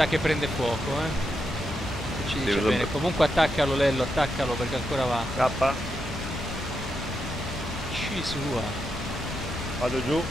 sa che prende fuoco, eh. Ci dice Sì, bene. vabbè. Comunque attaccalo Lello, attaccalo perché ancora va. K, Ci sua. vado giù.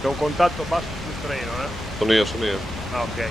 C'è un contatto basso sul treno, eh. Sono io, sono io. Ah, ok.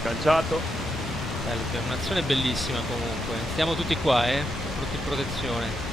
Sganciato. Bello, è un'azione bellissima comunque. Stiamo tutti qua, eh. Tutti in protezione.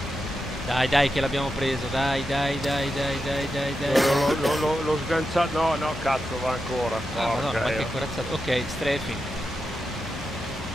Dai, dai, che l'abbiamo preso. Dai, dai, dai, dai, dai, dai, dai. L'ho, l'ho- l'ho- l'ho sganciato. No, no, cazzo, va ancora. Ah, ok, madonna, ma che eh. corazzato. Ok, strafing.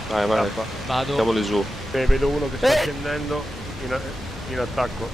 Vai, vai. K. Vado. Mettiamoli giù. Eh, vedo uno che sta scendendo in, in attacco.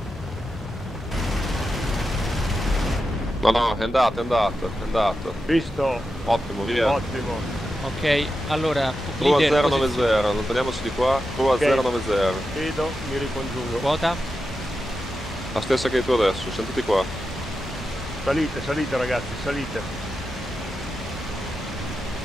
No, no, è andato, è andato, è andato. Visto, Ottimo, via. ottimo. Ok, allora, Prova leader, 090, allontaniamoci di qua. Prova Ok. 090. Vedo, mi ricongiungo. quota. La stessa che hai tu adesso, siamo tutti qua. Salite, salite ragazzi, salite.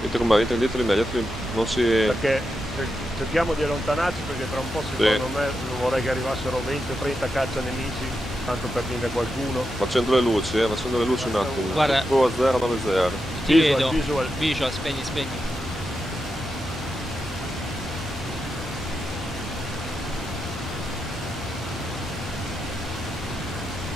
Dietro con me, dietro, dietro di me, dietro di me. Non si... Perché cer- cerchiamo di allontanarci perché tra un po' secondo me non vorrei che arrivassero 20 o 30 caccia nemici, tanto per dire qualcuno. Facendo le luci, eh, facendo le luci un attimo. Guarda. Prova 090. Ti Visual, vedo. visual. Visual, spegni, spegni.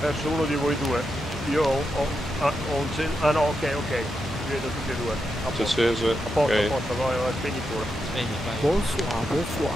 Verso uno di voi due. Io ho, ho- ah, ho un cen- Ah no, ok, ok. Vi vedo tutti e due. A Si è posto, acceso. a posto, a Ok. posto, vai, vai, spegni pure. Spegni, vai. Bonsoir, bonsoir.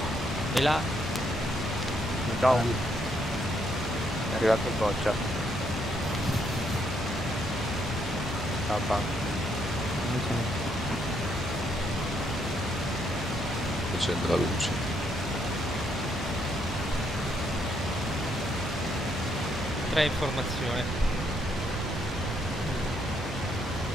E là? Ciao. È arrivato il boccia. K. Accende la luce. Tre informazione.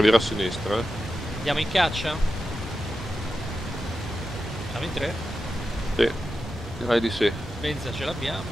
Vira a sinistra, eh. Andiamo in caccia? Siamo in tre. Sì. Direi di sì. Benza ce l'abbiamo.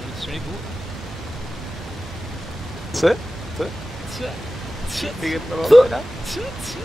Munizioni V. Sì, Tz, tz, che tz.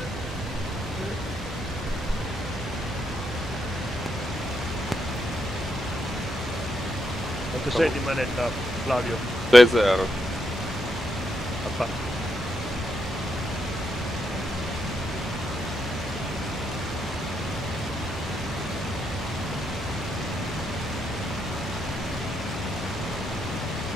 Quanto sei di manetta, Flavio? 6-0.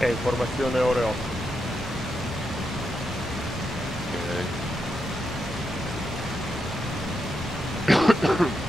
Ok, informazione ore 8. Ok.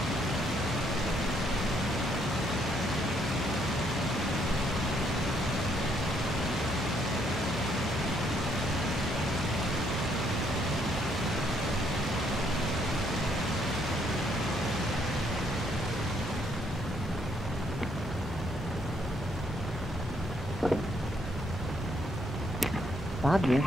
Fabio?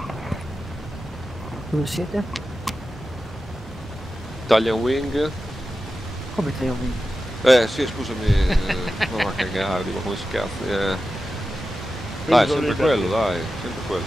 Dove siete? Italian Wing. Come ho vinto? Eh sì, scusami, eh, non va a cagare, dico come si cazzo. Eh. Dai, sempre quello, dai, sempre quello.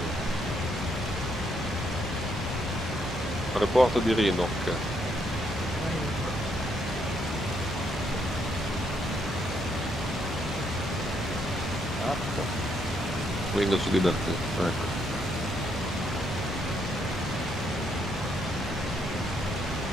Aeroporto di Rinoc. Windows Liberty, ecco.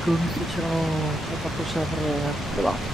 Se c'erano ho fatto server privato.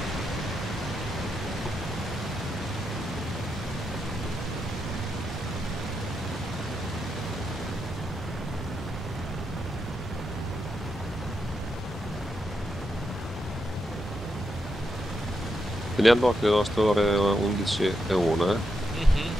Teniamo occhio le nostre ore 11 e 1, eh. Mhm.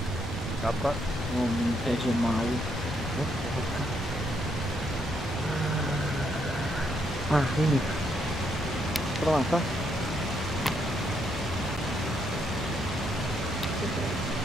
K. Non mi piace mai. Oh, porca. Ah,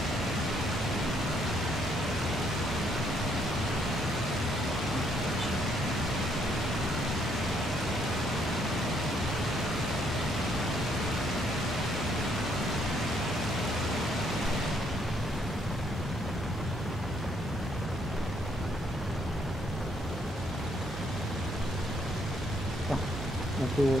Io-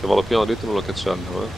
Se vado piano ditelo che accelero, eh.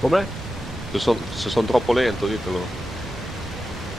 Com'è? Se sono son troppo lento ditelo.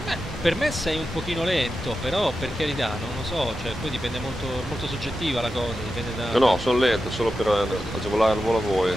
Eh, per me sei un pochino lento, però per carità, non lo so, cioè poi dipende molto, molto soggettiva la cosa, dipende da... No, no, sono lento, solo per eh, agevolare il volo a voi.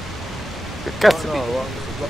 Che cazzo No, no, va,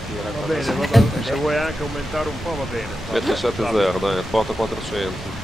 bene, va bene. se vuoi anche aumentare un po' va bene. Metto 7-0, dai, porta 400.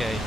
Ok.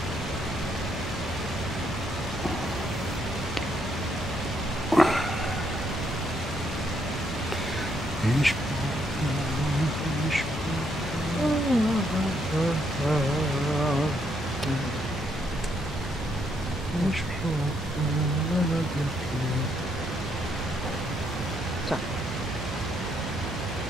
Ciao.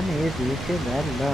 Neve che bella.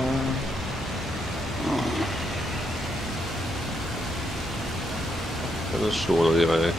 E nessuno direi.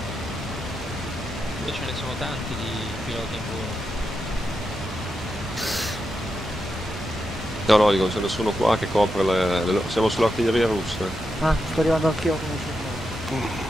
Poi ce ne sono tanti di piloti in volo. No, no, dico, c'è nessuno qua che copre le... le- siamo sull'artiglieria russa. Ah, sto arrivando anch'io come si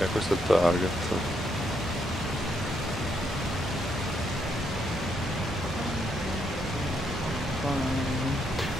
Ok, questo è il target.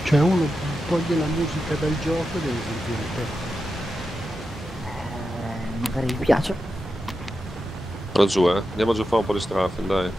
Cioè uno toglie la musica dal gioco e deve sentire te. Eh, magari mi piace. Vado giù, eh. Andiamo giù a fare un po' di strafing, dai.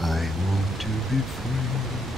I want to be free.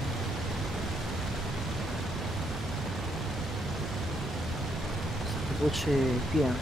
Voce piena.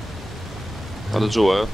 Vado giù, eh.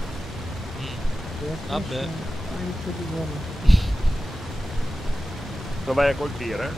Vabbè. Di guerra. Lo vai a colpire?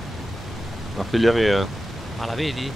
Artiglieria. Ma la vedi?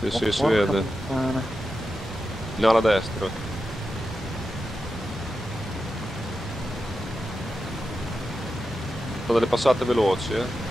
Sì, sì, Oh, si porca vede. puttana. In ala destra. Sono delle passate veloci, eh.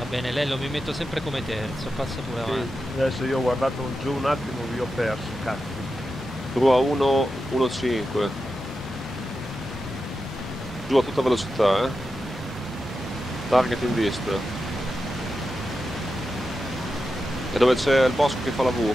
Va bene, Lello mi metto sempre come terzo, passa pure Sì, avanti. adesso io ho guardato giù un attimo, vi ho perso, cazzo. Giù a 1, 1-5. Giù a tutta velocità, eh. Target in vista. E dove c'è il bosco che fa la V.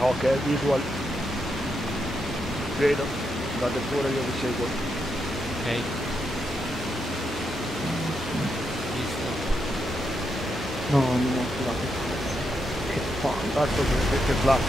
Ok, visual. Vedo. Andate pure, io vi seguo. Ok. Visto. No, non ho attivato. Che palle. Cazzo che, che flash.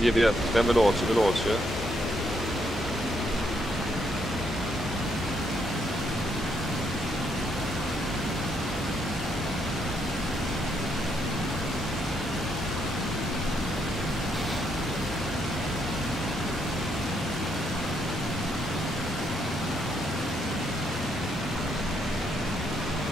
Via, via, stiamo veloci, veloci, eh.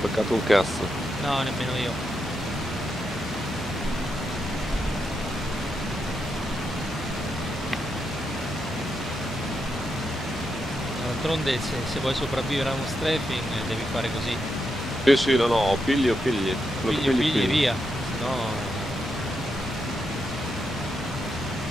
Peccato un cazzo. No, nemmeno io. D'altronde se, se vuoi sopravvivere a uno strafing eh, devi fare così. Sì, sì, no, no, pigli o pigli. Quello che Pigli, pigli via, se no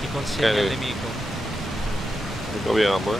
ti consegna Ok. al nemico. Riproviamo, eh.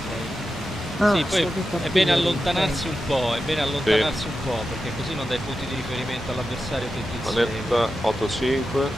ok? Ah, sì, poi è bene allontanarsi un po', è bene allontanarsi un po', perché così non dai punti di riferimento all'avversario che ti. Manetta 8-5.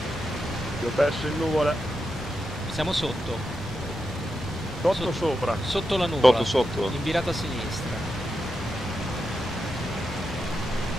Vi ho perso in nuvola. Siamo sotto, Sotto Sotto. sopra. sotto la nuvola, Sotto, sotto. in virata a sinistra.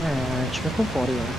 Eh, ci metto un po' a arrivare.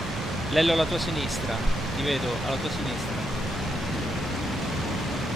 Lello alla tua sinistra, ti vedo alla tua sinistra.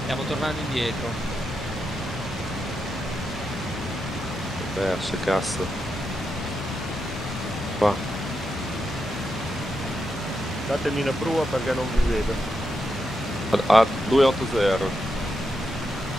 Stiamo tornando indietro. Perse, cazzo. Qua. Datemi una prua perché non vi vedo. A, a 280.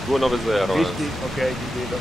290. Visti? eh. Ok, vi vedo.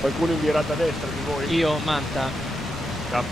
Qualcuno in virata a destra di voi? Io, Manta, K.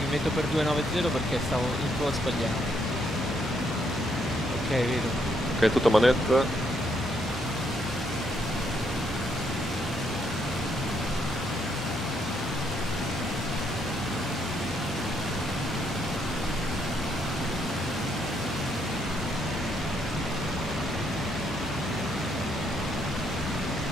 mi metto per 290 perché stavo in prova sbagliato. Ok. vedo. Ok, tutta manetta.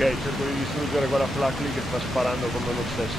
Ok, cerco di distruggere quella flak lì che sta sparando come lo stesso.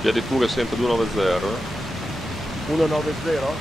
Via di pure sempre 290. eh. 190?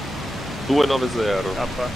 290. K.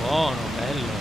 Buono, bello.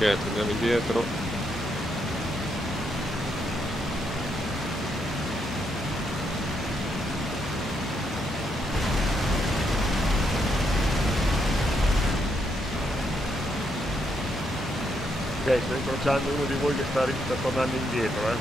Ok, torniamo indietro. Ok, sto incrociando uno di voi che sta, sta tornando indietro, eh.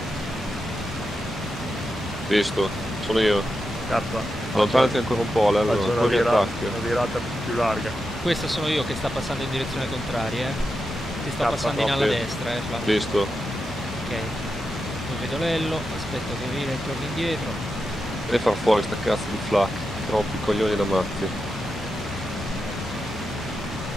Visto, sono io. K. Allontanati ancora un po', allora, Faccio una, poi vira- riattacchi. una virata più larga. Questo sono io che sta passando in direzione contraria, eh. Ti sta passando in alla destra, eh, Flavio. Visto. Ok. Non vedo Lello, aspetto che vira e torni indietro. E far fuori sta cazzo di flak. Che rompi i coglioni da matti.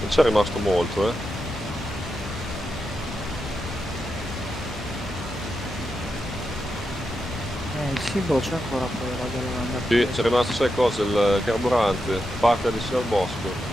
Non c'è rimasto molto, eh. Eh, il simbolo c'è ancora poi della Sì, c'è rimasto sai cosa, il carburante, parte da vicino al bosco.